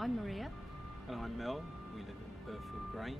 I'm Maria, And I'm Mel. We live in Burfield Grange,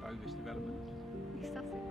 Bovis Development. East Sussex.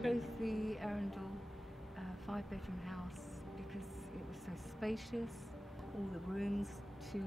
Chose the Arundel uh, five bedroom house because it was so spacious, all the rooms, two,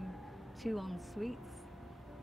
two en suites,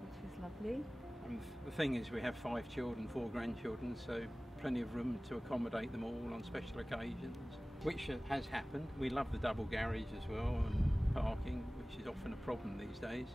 which was lovely. And the thing is, we have five children, four grandchildren, so plenty of room to accommodate them all on special occasions, which has happened. We love the double garage as well and parking, which is often a problem these days.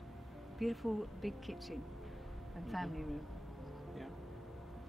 Beautiful big kitchen and family room. Yeah.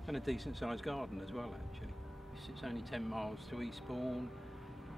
And a decent sized garden as well, actually. It's, it's only 10 miles to Eastbourne.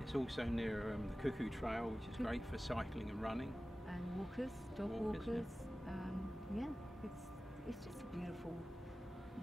It's also near um, the Cuckoo Trail, which is great for cycling and running. And walkers, dog Walkers, yeah. Um, yeah, it's, it's just a beautiful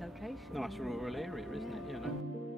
location. Nice rural area, isn't it? You know.